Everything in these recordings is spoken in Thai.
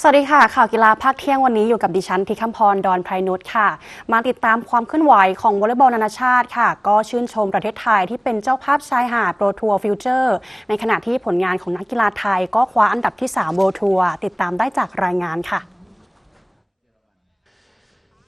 สวัสดีค่ะ ข่าวกีฬาภาคเที่ยงวันนี้อยู่กับดิฉันทิคำพรดอนไพรนุชค่ะ มาติดตามความเคลื่อนไหวของวอลเลย์บอลนานาชาติค่ะ ก็ชื่นชมประเทศไทยที่เป็นเจ้าภาพชายหาดโปรทัวร์ฟิวเจอร์ ในขณะที่ผลงานของนักกีฬาไทย ก็คว้าอันดับที่3โบทัวร์ติดตามได้จากรายงานค่ะ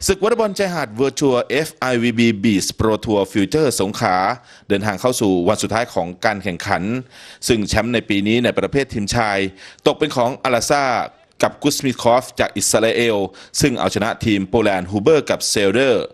ศึกวอลเลย์บอลชายหาด Virtual FIVB Beach Pro Tour Future สงขลาเดินทางเข้าสู่วันสุดท้ายของการแข่งขัน ซึ่งแชมป์ในปีนี้ในประเภททีมชาย ตกเป็นของอาลาซา กับกุสมิคอฟจากอิสราเอล ซึ่งเอาชนะทีมโปแลนด์ฮูเบอร์กับเซลเดอร์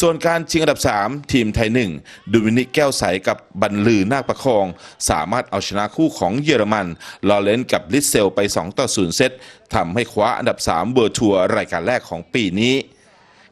ส่วนการชิงอันดับ 3 ทีมไทยหนึ่งดูมินิกแก้วใสกับบรรลือนาคประคอง สามารถเอาชนะคู่ของเยอรมันลอเรนกับลิสเซลไป 2 ต่อ 0 เซตทำให้คว้าอันดับ 3 เบอร์ทัวร์รายการแรกของปีนี้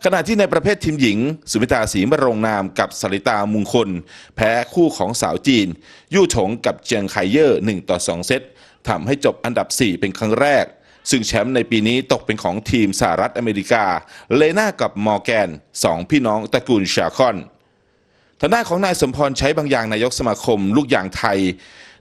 ขณะที่ในประเภททีมหญิง สุมิตาศรีมรงนามกับสริตามุงคล แพ้คู่ของสาวจีน ยู่ฉงกับเจียงไคเยอร์1ต่อ 2 เซตทำให้จบอันดับ 4 เป็นครั้งแรก ซึ่งแชมป์ในปีนี้ตกเป็นของทีมสหรัฐอเมริกา เลนากับมอร์แกนสองพี่น้องตระกูลชาคอนทางด้านของนายสมพรใช้บางอย่างนายกสมาคม ลูกยางไทย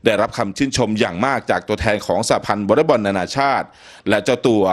ได้รับคำชื่นชมอย่างมากจากตัวแทนของสหพันธ์วอลเลย์บอลนานาชาติ และเจ้าตัว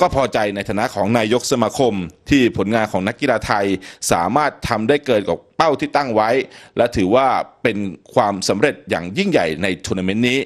ก็พอใจในฐานะของนายกสมาคม ที่ผลงานของนักกีฬาไทยสามารถทำได้เกินกว่าเป้าที่ตั้งไว้ และถือว่าเป็นความสำเร็จอย่างยิ่งใหญ่ในทัวร์นาเมนต์นี้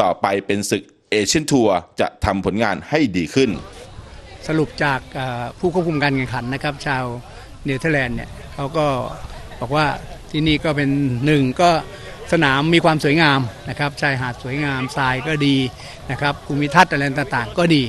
ต่อไปเป็นศึก เอเชียนทัวร์จะทำผลงานให้ดีขึ้น สรุปจากผู้ควบคุมการแข่งขันนะครับ ชาวเนเธอร์แลนด์เนี่ยเขาก็บอกว่าที่นี่ก็เป็นหนึ่งก็สนามมีความสวยงามนะครับชายหาดสวยงามทรายก็ดีนะครับภูมิทัศน์อะไรต่างๆ ก็ดี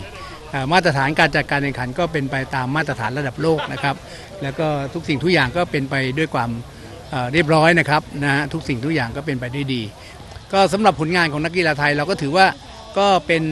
มาตรฐานการจัดการแข่งขันก็เป็นไปตามมาตรฐานระดับโลกนะครับแล้วก็ทุกสิ่งทุกอย่างก็เป็นไปด้วยความเรียบร้อยนะครับนะฮะทุกสิ่งทุกอย่างก็เป็นไปด้วยดี ก็สำหรับผลงานของนักกีฬาไทยเราก็ถือว่า ก็เป็น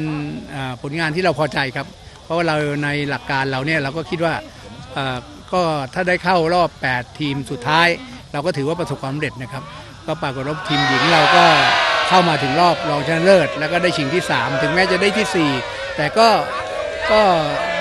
ผลงานที่เราพอใจครับ เพราะว่าเราในหลักการเราเนี่ยเราก็คิดว่าก็ถ้าได้เข้ารอบ 8 ทีมสุดท้าย เราก็ถือว่าประสบความสำเร็จนะครับ ก็ปรากฏว่าทีมหญิงเราก็เข้ามาถึงรอบรองชนะเลิศ แล้วก็ได้ชิงที่ 3 ถึงแม้จะได้ที่ 4 แต่ก็ก็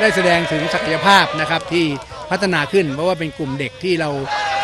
ได้แสดงถึงศักยภาพนะครับที่พัฒนาขึ้นเพราะว่าเป็นกลุ่มเด็กที่เรา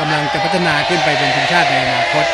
กำลังจะพัฒนาขึ้นไปเป็นทีมชาติในอนาคต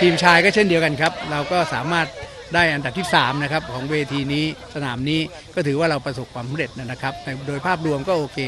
ทีมชายก็เช่นเดียวกันครับ เราก็สามารถ ได้อันดับที่3นะครับของเวทีนี้สนามนี้ก็ถือว่าเราประสบความสำเร็จนะครับโดยภาพรวมก็โอเค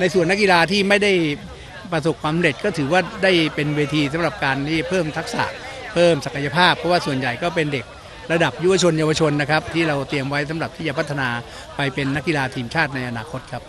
ในส่วนนักกีฬาที่ไม่ได้ประสบความสำเร็จก็ถือว่าได้เป็นเวทีสำหรับการที่เพิ่มทักษะเพิ่มศักยภาพ เพราะว่าส่วนใหญ่ก็เป็นเด็กระดับยุวชนเยาวชนนะครับที่เราเตรียมไว้สำหรับที่จะพัฒนาไปเป็นนักกีฬาทีมชาติในอนาคตครับ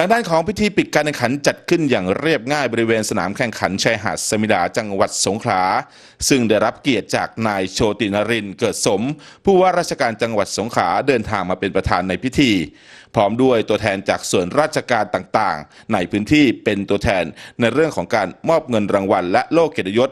ทางด้านของพิธีปิดการแข่งขันจัดขึ้นอย่างเรียบง่ายบริเวณสนามแข่งขันชายหาดสมิดาจังหวัดสงขลา ซึ่งได้รับเกียรติจากนายโชตินรินเกิดสม ผู้ว่าราชการจังหวัดสงขลาเดินทางมาเป็นประธานในพิธี พร้อมด้วยตัวแทนจากส่วนราชการต่างๆ ในพื้นที่เป็นตัวแทนในเรื่องของการมอบเงินรางวัลและโล่เกียรติยศ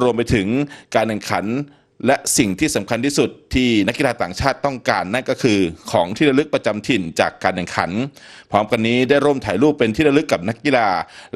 รวมไปถึงการแข่งขัน และสิ่งที่สำคัญที่สุดที่นักกีฬาต่างชาติต้องการนั่นก็คือของที่ระลึกประจำถิ่นจากการแข่งขัน พร้อมกันนี้ได้ร่วมถ่ายรูปเป็นที่ระลึกกับนักกีฬา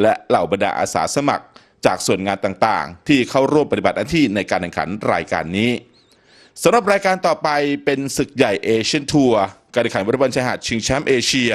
และเหล่าบรรดาอาสาสมัคร จากส่วนงานต่างๆ ที่เข้าร่วมปฏิบัติหน้าที่ในการแข่งขันรายการนี้สำหรับรายการต่อไปเป็นศึกใหญ่เอเชียนทัวร์การแข่งขันวอลเลย์บอลชายหาดชิงแชมป์เอเชีย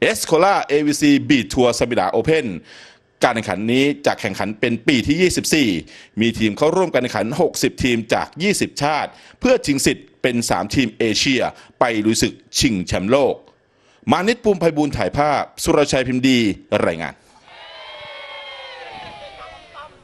เอสโคล่า AVC บีทัวร์สมิดาโอเพน การแข่งขันนี้จะแข่งขันเป็นปีที่ 24 มีทีมเข้าร่วมการแข่งขัน 60 ทีมจาก 20 ชาติ เพื่อชิงสิทธิ์เป็น 3 ทีมเอเชีย ไปลุยศึกชิงแชมป์โลก มานิตภูมิไพบูลถ่ายภาพ สุรชัยพิมพ์ดี รายงาน